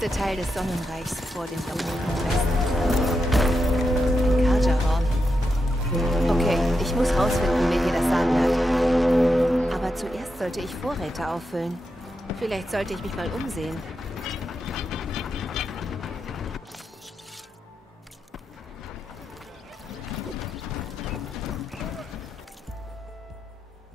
letzte Teil des Sonnenreichs vor dem. Ein Karja-Horn. Okay, ich muss rausfinden, wer hier das Sagen hat. Aber zuerst sollte ich Vorräte auffüllen. Vielleicht sollte ich mich mal umsehen.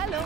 Hallo.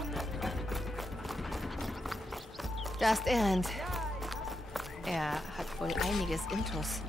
Da ist Erend. Er hat wohl einiges Intus.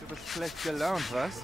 Du bist schlecht gelaunt, was?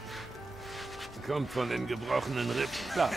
Kommt von den gebrochenen Rippen. Klar.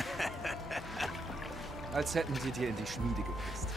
Als hätten sie dir in die Schmiede gepisst.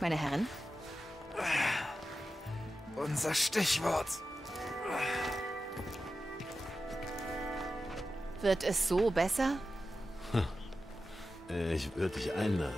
Meine Herren, Unser Stichwort. Wird es so besser? Äh, Ich würde dich einladen.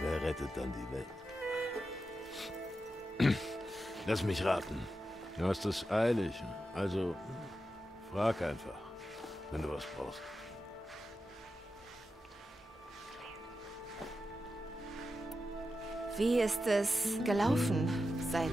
Wer rettet dann die Welt? Lass mich raten. Du hast es eilig. Also frag einfach, wenn du was brauchst. Wie ist es gelaufen seit...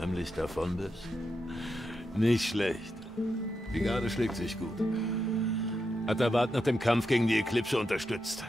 Heimlich davon bist? Nicht schlecht. Die Garde schlägt sich gut. Hat der Wart nach dem Kampf gegen die Eklipse unterstützt.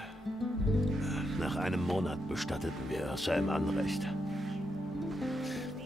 Nach einem Monat bestatteten wir seinem Anrecht.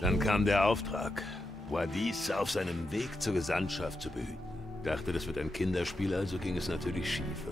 Dann kam der Auftrag, Wadis auf seinem Weg zur Gesandtschaft zu behüten. Dachte, das wird ein Kinderspiel, also ging es natürlich schief.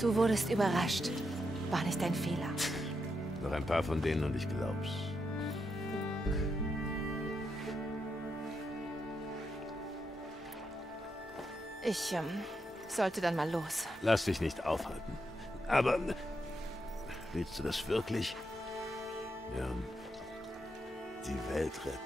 Du wurdest überrascht. War nicht dein Fehler. Noch ein paar von denen und ich glaub's. Ich ähm, sollte dann mal los. Lass dich nicht aufhalten. Aber willst du das wirklich? Ja. Die Welt retten.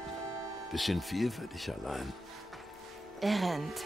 Bisschen viel für dich allein. Erend.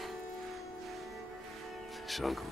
Schon gut.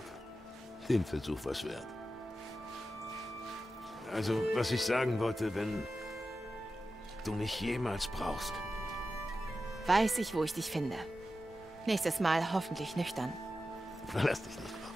Den Versuch was wert. Also, was ich sagen wollte, wenn du mich jemals brauchst. Weiß ich, wo ich dich finde. Nächstes Mal hoffentlich nüchtern. Verlass dich nicht drauf.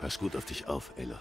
Pass gut auf dich auf, Ayla.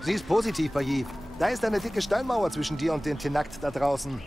Sieh's positiv, Bayiv. Da ist eine dicke Steinmauer zwischen dir und den Tenakt da draußen.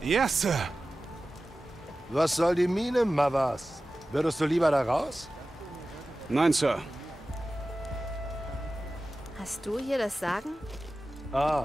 Ja, Sir. Was soll die Mine, Mavas? Würdest du lieber da raus? Nein, Sir. Hast du hier das Sagen? Ah,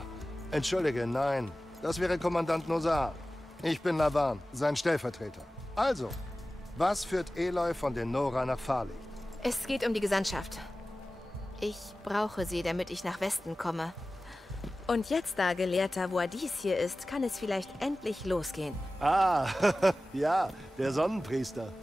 entschuldige, nein. Das wäre Kommandant Nosar. Ich bin Lavan, sein Stellvertreter. Also, was führt Eloy von den Nora nach Fahrlicht? Es geht um die Gesandtschaft. Ich brauche sie, damit ich nach Westen komme. Und jetzt, da Gelehrter Wadis hier ist, kann es vielleicht endlich losgehen. Ah, ja, der Sonnenpriester.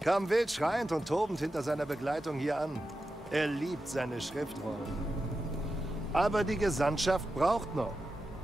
Kam wild schreiend und tobend hinter seiner Begleitung hier an. Er liebt seine Schriftrollen. Aber die Gesandtschaft braucht noch.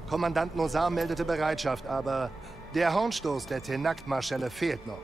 Kommandant Nosar meldete Bereitschaft, aber der Hornstoß der Tenakt-Marschelle fehlt noch.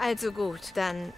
Also gut, dann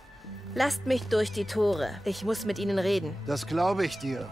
lasst mich durch die Tore. Ich muss mit ihnen reden. Das glaube ich dir.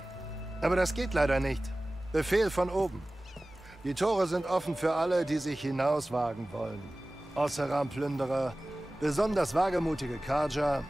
Aber das geht leider nicht. Befehl von oben. Die Tore sind offen für alle, die sich hinauswagen wollen. Osseram-Plünderer, besonders wagemutige Karja.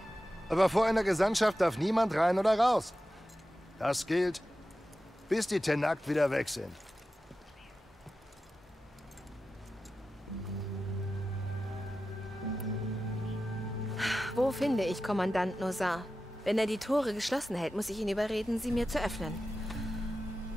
Aber vor einer Gesandtschaft darf niemand rein oder raus. Das gilt, bis die Tenakt wieder weg sind. Wo finde ich Kommandant Nozar? Wenn er die Tore geschlossen hält, muss ich ihn überreden, sie mir zu öffnen.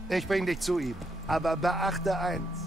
Ich bring dich zu ihm. Aber beachte eins.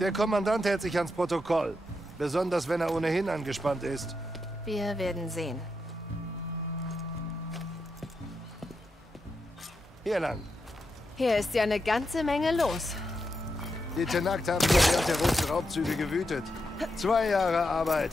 Der Kommandant hält sich ans Protokoll. Besonders wenn er ohnehin angespannt ist. Wir werden sehen. Hier lang. Hier ist ja eine ganze Menge los. Die Tenakt haben während der roten Raubzüge gewütet. Zwei Jahre Arbeit.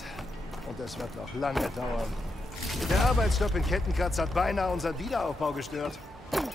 Und es wird noch lange dauern. Der Arbeitsstopp in Kettenkratz hat beinahe unseren Wiederaufbau gestört.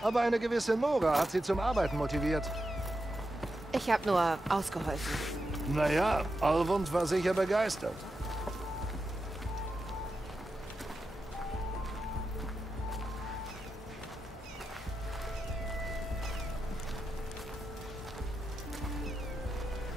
Aber eine gewisse Nora hat sie zum Arbeiten motiviert. Ich habe nur ausgeholfen. Naja, Alwund war sicher begeistert.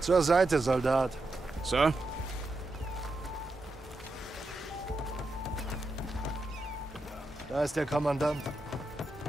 Zur Seite, Soldat. Sir? Da ist der Kommandant.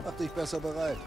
Mach dich besser bereit.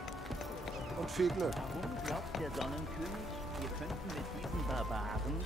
Und viel Glück. Warum glaubt der Sonnenkönig, wir könnten mit diesen Barbaren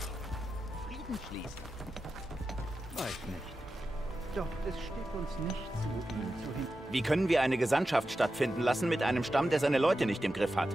Frieden schließen? Weiß nicht. Doch es steht uns nicht zu, ihn zu hin. Wie können wir eine Gesandtschaft stattfinden lassen mit einem Stamm, der seine Leute nicht im Griff hat?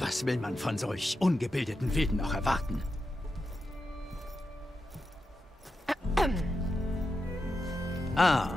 Was will man von solch ungebildeten Wilden auch erwarten? ah.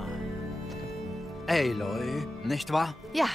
Aloy, nicht wahr? Ja,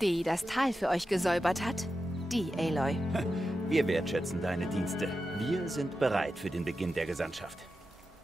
die das Tal für euch gesäubert hat. Die Aloy. Wir wertschätzen deine Dienste. Wir sind bereit für den Beginn der Gesandtschaft.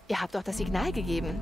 Ihr habt doch das Signal gegeben.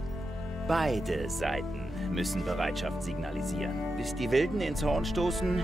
Beide Seiten müssen Bereitschaft signalisieren. Bis die Wilden ins Horn stoßen,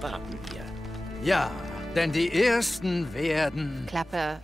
warten wir. Ja, denn die Ersten werden... Klappe.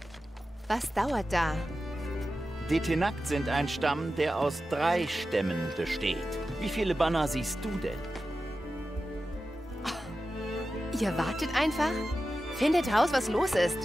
Was dauert da? Die Tenakt sind ein Stamm, der aus drei Stämmen besteht. Wie viele Banner siehst du denn? Ihr wartet einfach? Findet raus, was los ist.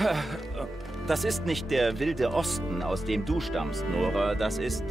Das ist nicht der wilde Osten, aus dem du stammst, Nora. Das ist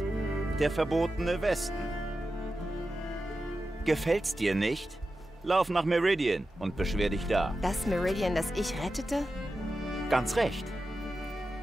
der verbotene Westen. Gefällt's dir nicht? Lauf nach Meridian und beschwer dich da. Das Meridian, das ich rettete? Ganz recht.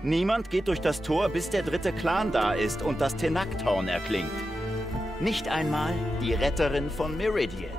Niemand geht durch das Tor, bis der dritte Clan da ist und das Tenakthorn erklingt. Nicht einmal die Retterin von Meridian.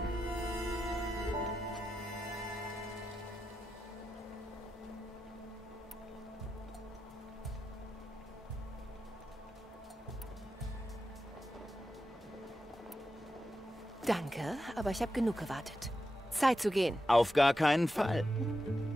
Danke, aber ich habe genug gewartet. Zeit zu gehen. Auf gar keinen Fall.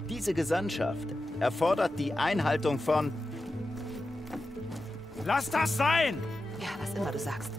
Diese Gesandtschaft erfordert die Einhaltung von... Lass das sein! Ja, was immer du sagst.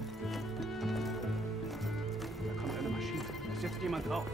Da kommt eine Maschine. Da sitzt jemand drauf.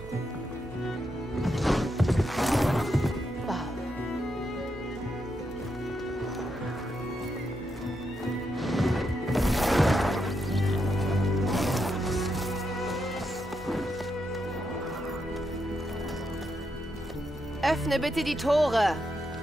Wow. Öffne bitte die Tore.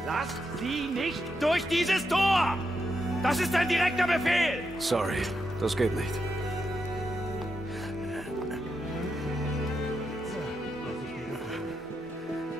Lasst sie nicht durch dieses Tor! Das ist ein direkter Befehl! Sorry, das geht nicht.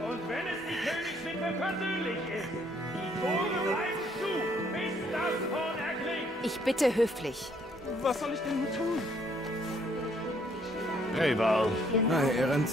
Und wenn es die Königswitwe persönlich ist, die Tore bleiben zu, bis das Horn erklingt! Ich bitte höflich. Was soll ich denn nun tun? Hey, Val. Hi, Erend.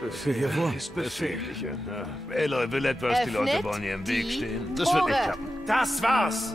Äh, Befehl hier vor. Ist befehliche. Ja. Aloy will etwas, die Leute Öffnet wollen ihr im Weg stehen. Das wird nicht klappen. Das war's!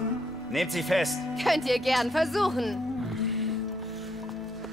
Nehmt sie fest! Könnt ihr gern versuchen.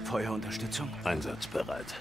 Feuerunterstützung? Einsatzbereit.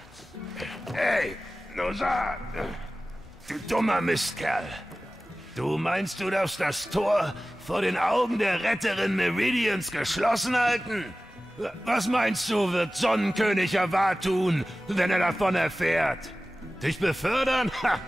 Hey, Nozar! Du dummer Mistkerl! Du meinst, du darfst das Tor vor den Augen der Retterin Meridians geschlossen halten? Was meinst du, wird Sonnenkönig Avar tun, wenn er davon erfährt? Dich befördern? Ha!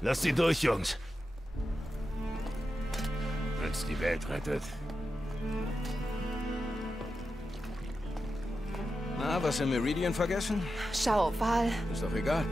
Lass sie durch, Jungs. Wenn's die Welt rettet. Na, was im Meridian vergessen? Schau, Val. Ist doch egal.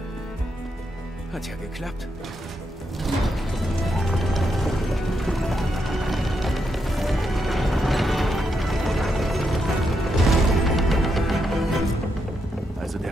Hat ja geklappt.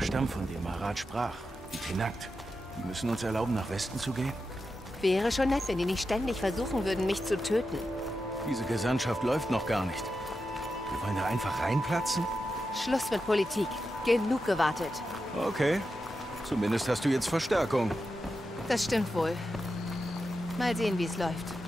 Der Stamm, von dem Marat sprach, die Tenakt, die müssen uns erlauben, nach Westen zu gehen? Wäre schon nett, wenn die nicht ständig versuchen würden, mich zu töten. Diese Gesandtschaft läuft noch gar nicht. Wir wollen da einfach reinplatzen? Schluss mit Politik. Genug gewartet. Okay. Zumindest hast du jetzt Verstärkung. Das stimmt wohl. Mal sehen, wie es läuft.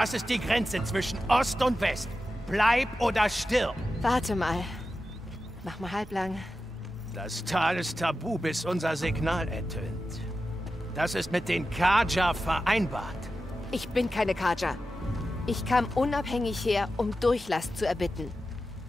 Das ist die Grenze zwischen Ost und West. Bleib oder stirb. Warte mal. Mach mal halblang. Das Tal ist tabu, bis unser Signal ertönt. Das ist mit den Kaja vereinbart. Ich bin keine Kaja. Ich kam unabhängig her, um Durchlass zu erbitten.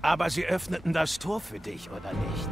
Aber sie öffneten das Tor für dich, oder nicht?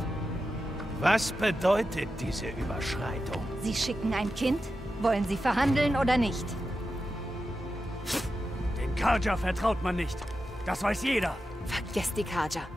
Was bedeutet diese Überschreitung? Sie schicken ein Kind? Wollen Sie verhandeln oder nicht? Kaja vertraut man nicht. Das weiß jeder. Vergesst die Kaja.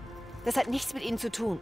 Das hat nichts mit ihnen zu tun.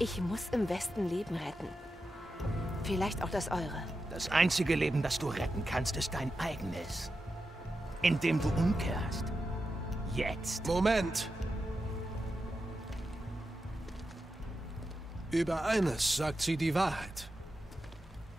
Ich muss im Westen Leben retten. Vielleicht auch das eure. Das einzige Leben, das du retten kannst, ist dein eigenes. Indem du umkehrst. Jetzt. Moment. Über eines sagt sie die Wahrheit.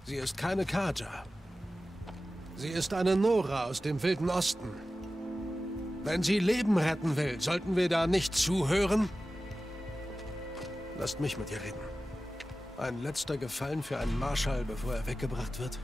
Sie ist keine Kaja. Sie ist eine Nora aus dem Wilden Osten. Wenn sie Leben retten will, sollten wir da nicht zuhören? Lasst mich mit ihr reden. Ein letzter Gefallen für einen Marschall, bevor er weggebracht wird.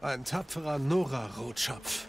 Ein tapferer Nora-Rotschopf.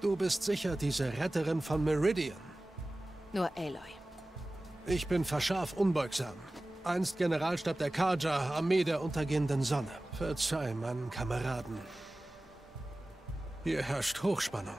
Du bist sicher diese Retterin von Meridian. Nur Aloy. Ich bin verscharf unbeugsam. Einst Generalstab der Kaja, Armee der untergehenden Sonne. Verzeih meinen Kameraden. Hier herrscht Hochspannung.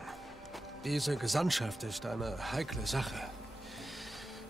Diese Gesandtschaft ist eine heikle Sache.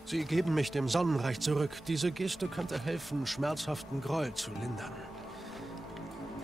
Sie geben mich dem Sonnenreich zurück. Diese Geste könnte helfen, schmerzhaften Groll zu lindern.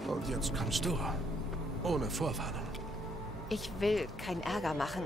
Und jetzt kommst du. Ohne Vorwarnung. Ich will keinen Ärger machen.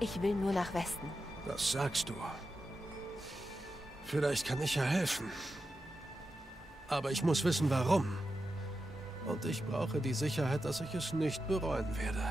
Ich will nur nach Westen. Das sagst du. Vielleicht kann ich ja helfen. Aber ich muss wissen, warum. Und ich brauche die Sicherheit, dass ich es nicht bereuen werde.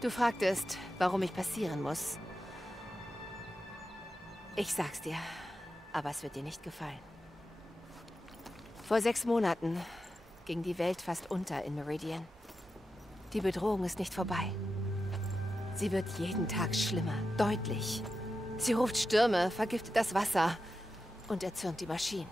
Du fragtest, warum ich passieren muss. Ich sag's dir, aber es wird dir nicht gefallen. Vor sechs Monaten ging die Welt fast unter in Meridian. Die Bedrohung ist nicht vorbei. Sie wird jeden Tag schlimmer, deutlich. Sie ruft Stürme, vergiftet das Wasser und erzürnt die Maschinen.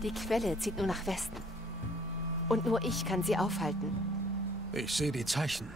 Die Quelle zieht nur nach Westen. Und nur ich kann sie aufhalten. Ich sehe die Zeichen.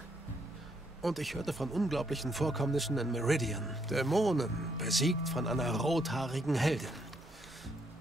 Und ich hörte von unglaublichen Vorkommnissen in Meridian. Dämonen, besiegt von einer rothaarigen Heldin.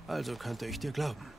Also könnte ich dir glauben.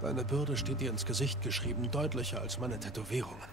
Deine Bürde steht dir ins Gesicht geschrieben, deutlicher als meine Tätowierungen.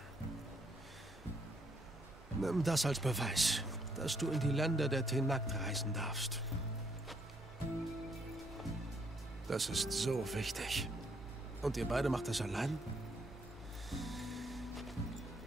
Nimm das als Beweis, dass du in die Länder der Tenakt reisen darfst. Das ist so wichtig. Und ihr beide macht das allein?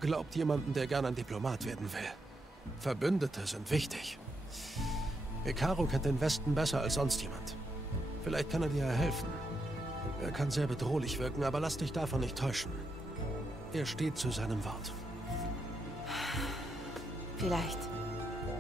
Glaubt jemanden, der gern ein Diplomat werden will. Verbündete sind wichtig. Hikaru kennt den Westen besser als sonst jemand. Vielleicht kann er dir helfen. Er kann sehr bedrohlich wirken, aber lass dich davon nicht täuschen. Er steht zu seinem Wort. Vielleicht,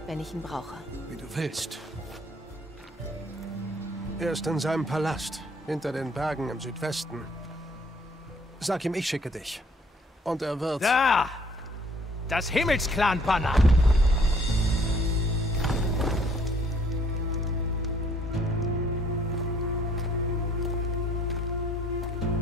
wenn ich ihn brauche. Wie du willst. Er ist in seinem Palast, hinter den Bergen im Südwesten. Sag ihm, ich schicke dich. Und er wird... Da! Das Himmelsklan-Banner!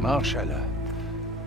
Marschalle.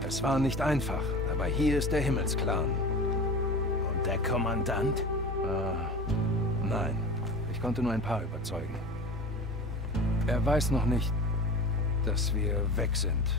Es war nicht einfach, aber hier ist der Himmelsklan. Und der Kommandant? Äh, Nein, ich konnte nur ein paar überzeugen. Er weiß noch nicht, dass wir weg sind.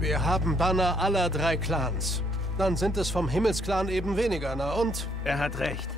Wir haben Banner aller drei Clans. Dann sind es vom Himmelsclan eben weniger, na und? Er hat recht.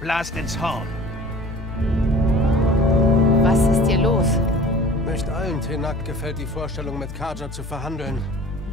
Blast ins Horn. Was ist hier los? Nicht allen Tenak gefällt die Vorstellung, mit Kaja zu verhandeln.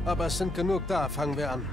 Aber es sind genug da, fangen wir an.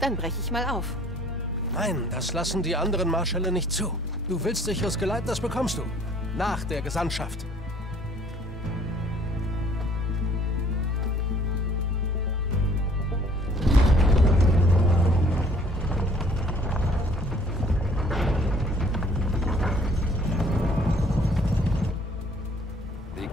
Dann breche ich mal auf. Nein, das lassen die anderen Marschälle nicht zu. Du willst sicheres Geleit, das bekommst du. Nach der Gesandtschaft.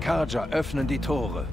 Karja öffnen die Tore.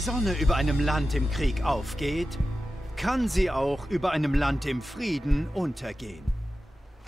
Sonne über einem Land im Krieg aufgeht, kann sie auch über einem Land im Frieden untergehen.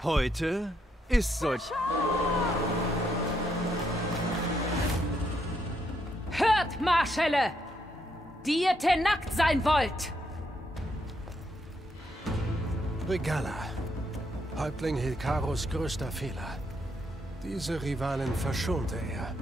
Heute ist solch... Hört, Marschälle! Die ihr Tenakt sein wollt! Regala. Häuptling Hilkaros größter Fehler. Diese Rivalin verschonte er.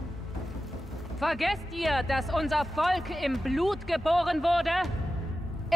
Vergesst ihr, dass unser Volk im Blut geboren wurde?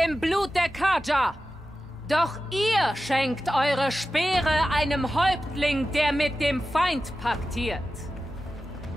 Im Blut der Kaja! Doch ihr schenkt eure Speere einem Häuptling, der mit dem Feind paktiert.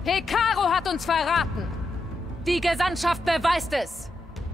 Hekaro hat uns verraten. Die Gesandtschaft beweist es.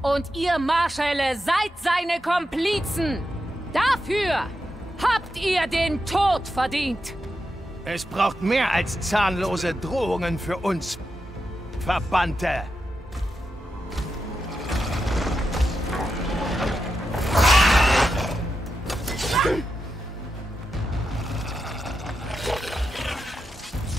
Und ihr Marschälle seid seine Komplizen. Dafür habt ihr den Tod verdient. Es braucht mehr als zahnlose Drohungen für uns, Verbannte.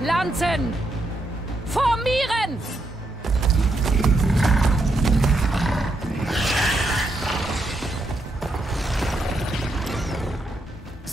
Lanzen! Formieren!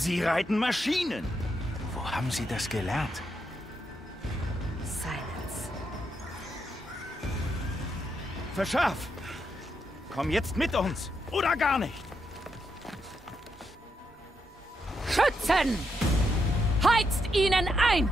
Sie reiten Maschinen. Wo haben Sie das gelernt? Silence. Verschaff! Komm jetzt mit uns. Oder gar nicht. Schützen! Heizt ihnen ein!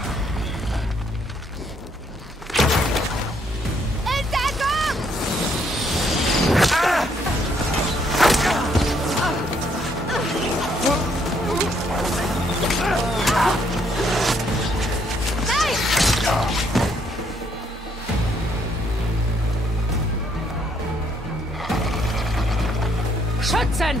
Schützen!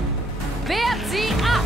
Wehrt sie ab!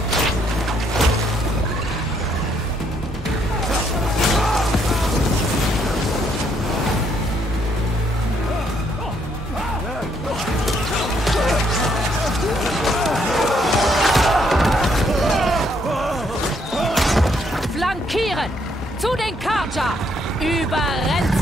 Flankieren! Zu den Karja! Überrennt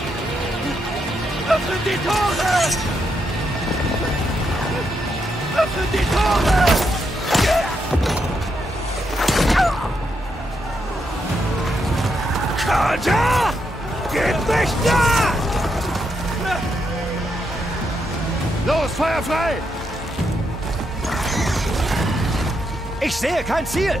kein Ziel!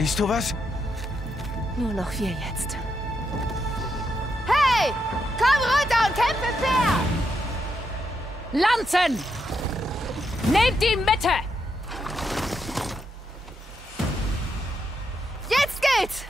Siehst du was? Nur noch wir jetzt. Hey! Komm runter und kämpfe fair! Lanzen! Nehmt die Mitte! Jetzt geht's!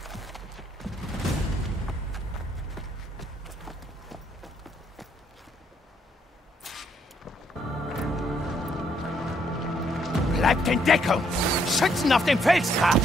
Bleibt in Deckung! Schützen auf dem Felsgrab!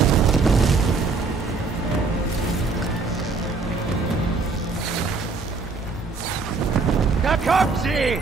Kommen sie!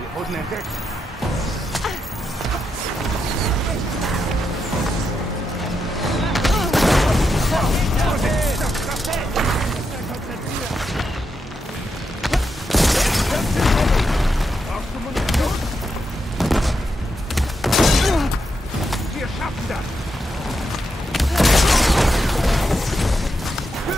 Wir wurden entdeckt. Brauchst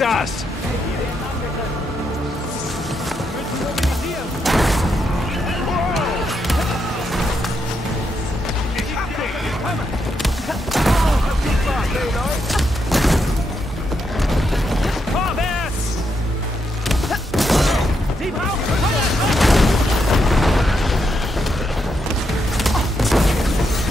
us!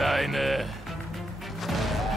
Kleine.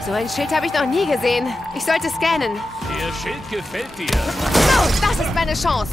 So ein Schild habe ich noch nie gesehen. Ich sollte scannen. Ihr Schild gefällt dir. So, das ist meine Chance.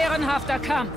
Ehrenhafter Kampf.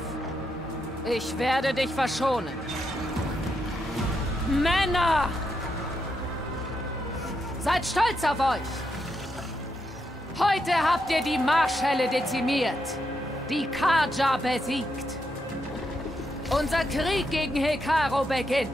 Ich werde dich verschonen. Männer! Seid stolz auf euch! Heute habt ihr die Marschhelle dezimiert, die Karja besiegt. Unser Krieg gegen Hekaro beginnt.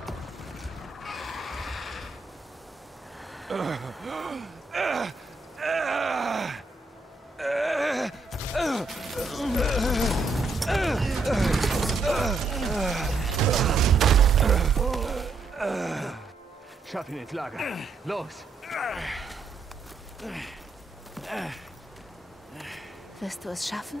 Du es schaffen?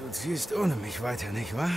Du ziehst ohne mich weiter, nicht wahr?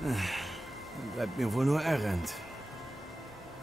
Dann bleibt mir wohl nur Errent.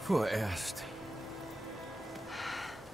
Vorerst.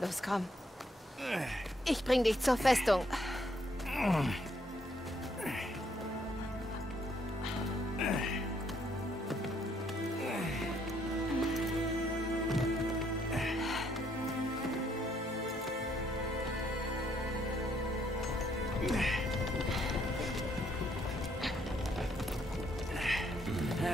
Los, komm. Ich bring dich zur Festung.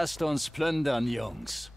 Lasst uns plündern, Jungs.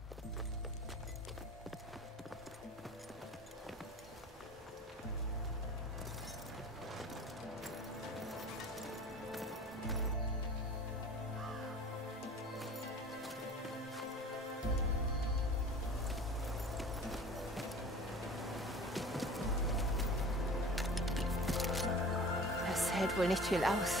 Das hält wohl nicht viel aus.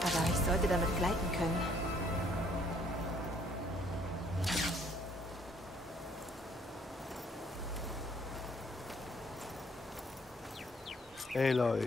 Aber ich sollte damit gleiten können. Aloy.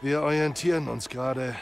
Wir orientieren uns gerade.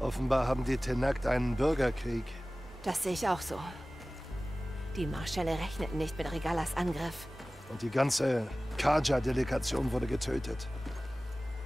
Offenbar haben die Tenakt einen Bürgerkrieg. Das sehe ich auch so. Die Marschälle rechneten nicht mit Regalas Angriff. Und die ganze Kaja-Delegation wurde getötet.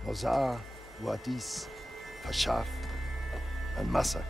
Mozar, Wadis, Pashaf. Ein Massaker.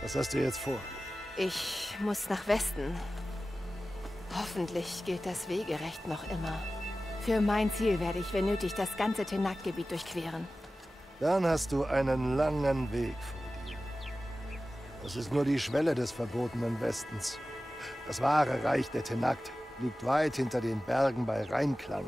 Was hast du jetzt vor? Ich muss nach Westen. Hoffentlich gilt das Wegerecht noch immer. Für mein Ziel werde ich, wenn nötig, das ganze Tenak-Gebiet durchqueren. Dann hast du einen langen Weg vor dir. Das ist nur die Schwelle des verbotenen Westens. Das wahre Reich der Tenakt liegt weit hinter den Bergen bei Rheinklang,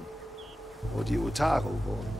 wo die Utaru wohnen.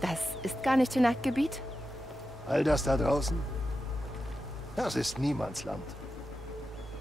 Das ist gar nicht Tenak-Gebiet? All das da draußen? Das ist Niemandsland.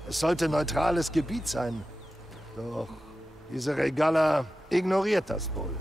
Es sollte neutrales Gebiet sein. Doch diese Regala ignoriert das wohl.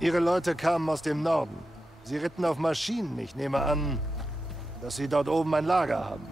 Ihre Leute kamen aus dem Norden. Sie ritten auf Maschinen. Ich nehme an, dass sie dort oben ein Lager haben.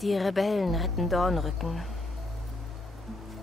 Die Rebellen ritten Dornrücken.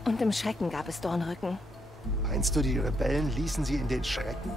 Und im Schrecken gab es Dornrücken. Meinst du, die Rebellen ließen sie in den Schrecken?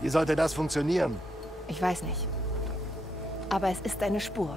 Wie sollte das funktionieren? Ich weiß nicht. Aber es ist eine Spur.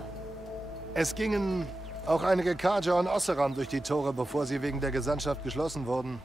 Es gingen auch einige Kaja und Osseram durch die Tore, bevor sie wegen der Gesandtschaft geschlossen wurden.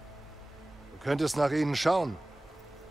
Du könntest nach ihnen schauen,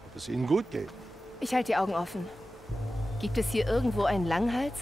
ob es ihnen gut geht. Ich halte die Augen offen. Gibt es hier irgendwo einen Langhals?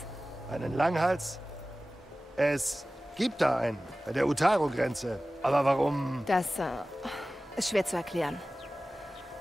Einen Langhals? Es gibt da einen, bei der Utaro-Grenze. Aber warum... Das äh, ist schwer zu erklären.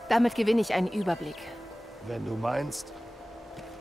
Damit gewinne ich einen Überblick. Wenn du meinst.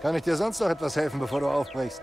Kann ich dir sonst noch etwas helfen, bevor du aufbrichst?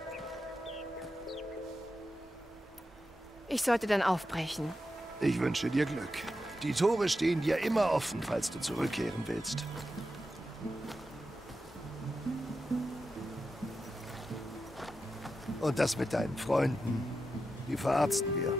Ich sollte dann aufbrechen. Ich wünsche dir Glück. Die Tore stehen dir immer offen, falls du zurückkehren willst. Und das mit deinen Freunden, die verarzten wir.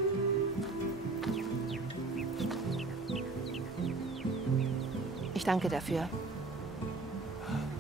Ich danke dafür.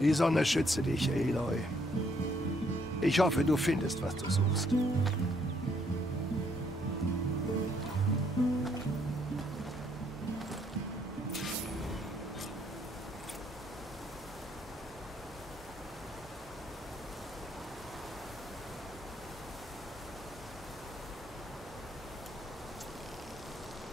Die Sonne schütze dich, Aloy. Ich hoffe, du findest, was du suchst.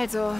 Also,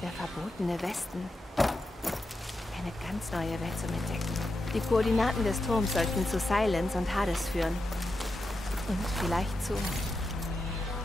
der verbotene Westen. Eine ganz neue Welt zum Entdecken. Die Koordinaten des Turms sollten zu Silence und Hades führen. Und vielleicht zu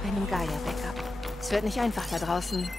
einem Gaia-Backup. Es wird nicht einfach da draußen.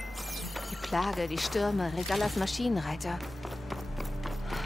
Die Plage, die Stürme, Regalas Maschinenreiter.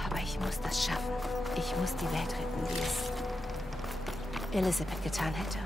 Aber ich muss das schaffen. Ich muss die Welt retten, wie es Elisabeth getan hätte.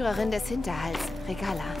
Anführerin des Hinterhalts, Regala.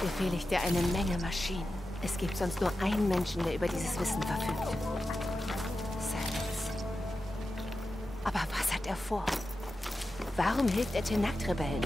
Befehle ich dir eine Menge Maschinen. Es gibt sonst nur einen Menschen, der über dieses Wissen verfügt. Silence. Aber was hat er vor? Warum hilft er Tenakt-Rebellen?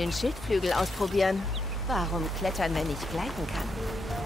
Den Schildflügel ausprobieren. Warum klettern, wenn ich gleiten kann?